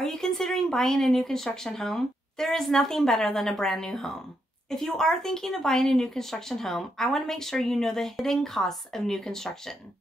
Are you considering buying a new construction home? There is nothing better than a brand new home. If you are thinking of buying a new construction home, I want to make sure you know the hidden costs of new construction.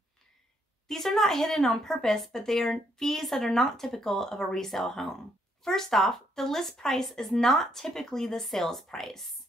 These are not hidden on purpose, but they are fees that are not typical of a resale home. First off, the list price is not typically the sales price.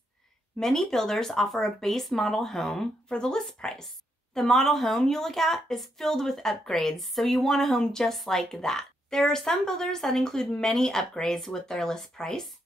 Many builders offer a base model home for the list price. The model home you look at is filled with upgrades, so you want a home just like that. There are some builders that include many upgrades with their list price,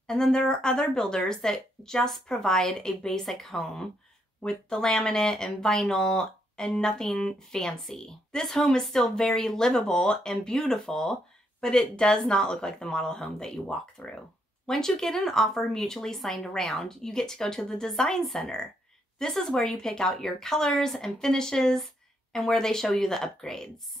and then there are other builders that just provide a basic home with the laminate and vinyl and nothing fancy. This home is still very livable and beautiful, but it does not look like the model home that you walk through. Once you get an offer mutually signed around, you get to go to the design center. This is where you pick out your colors and finishes and where they show you the upgrades.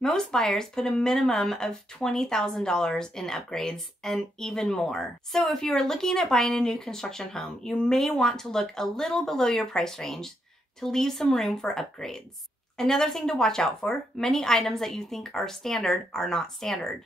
Most buyers put a minimum of $20,000 in upgrades and even more. So if you are looking at buying a new construction home, you may want to look a little below your price range to leave some room for upgrades. Another thing to watch out for, many items that you think are standard are not standard.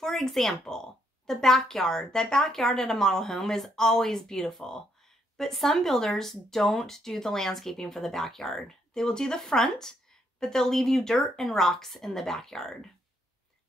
For example, the backyard. That backyard at a model home is always beautiful, but some builders don't do the landscaping for the backyard. They will do the front, but they'll leave you dirt and rocks in the backyard.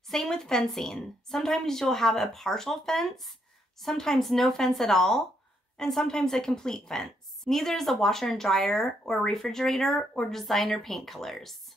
Same with fencing. Sometimes you'll have a partial fence, sometimes no fence at all, and sometimes a complete fence. Neither is a washer and dryer or refrigerator or designer paint colors.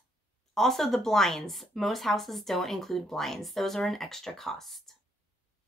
Also the blinds. Most houses don't include blinds. Those are an extra cost.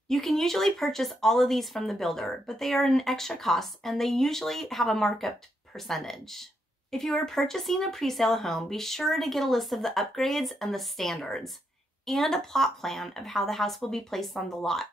You can usually purchase all of these from the builder, but they are an extra cost and they usually have a markup percentage. If you are purchasing a presale home, be sure to get a list of the upgrades and the standards and a plot plan of how the house will be placed on the lot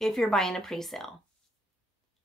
if you're buying a presale.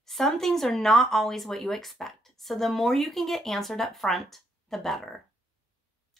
Some things are not always what you expect, so the more you can get answered up front, the better.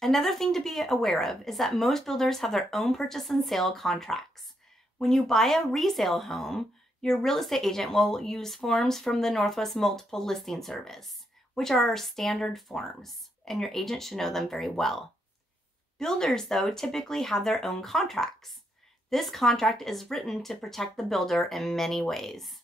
Another thing to be aware of is that most builders have their own purchase and sale contracts. When you buy a resale home, your real estate agent will use forms from the Northwest Multiple Listing Service, which are standard forms, and your agent should know them very well. Builders, though, typically have their own contracts. This contract is written to protect the builder in many ways.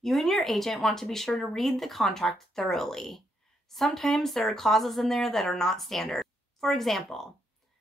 You and your agent want to be sure to read the contract thoroughly. Sometimes there are clauses in there that are not standard. For example,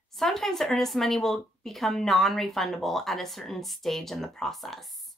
sometimes the earnest money will become non-refundable at a certain stage in the process.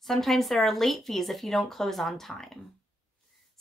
Sometimes there are late fees if you don't close on time.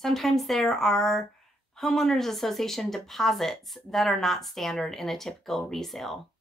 Sometimes there are homeowners association deposits that are not standard in a typical resale.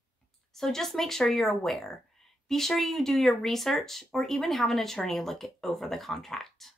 So just make sure you're aware. Be sure you do your research or even have an attorney look over the contract.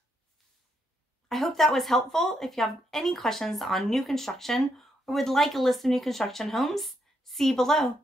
I hope that was helpful. If you have any questions on new construction or would like a list of new construction homes, see below.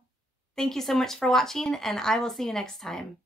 Thank you so much for watching and I will see you next time.